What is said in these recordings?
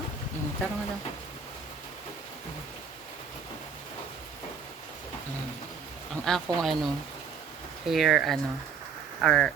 Mm, tara nga daw. Mm. Ang akong ano, hair ano, or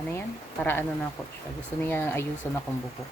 ano yan? Para ano na ako siya. Gusto niya ayuson akong buko.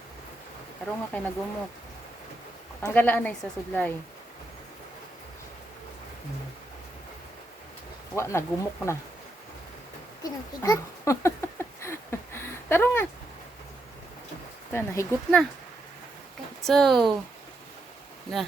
Pero nga kay nagumok. Ang galaan ay sa sudlay. Mm. Wa, nagumok na. Pinuhigot. Taro nga. Ta, nahigot na. So, na.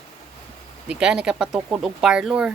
Di ka ni kapatukod og parlor.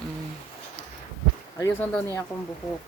Mm. Ayusan daw niya akong buhok.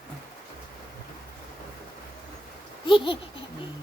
Mm.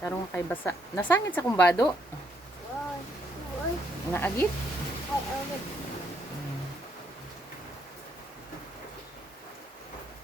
Taro nga kay basa. Nasangit sa kumbado. Oy, oy, Nga agit. ay,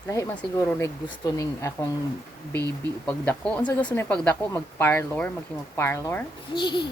Lahi man siguro ni gusto ning akong baby pagdako. Unsa gusto ni pagdako mag parlor, maghimog parlor?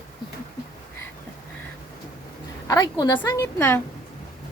Aray ko nasangit na.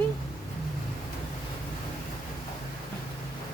Eh.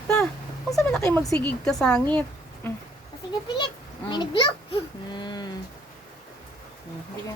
Ta, unsa man na kay magsigig ka sangit? Mm. Sige, pilit. May Mm. naglo. Hmm. Hmm, hindi ka.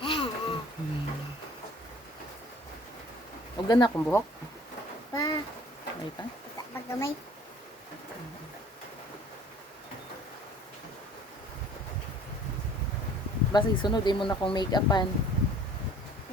Hmm. O gana akong buhok. Pa, Ay ka? pata pagkamay. Basta sunod mo na kong make-upan.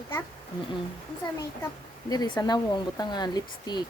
Makeup? Mm-mm. Ang sa makeup. Dili sa nawong butangan lipstick.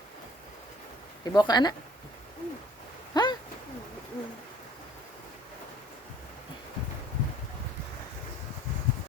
Ibo ka ana? Mm.